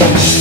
Thank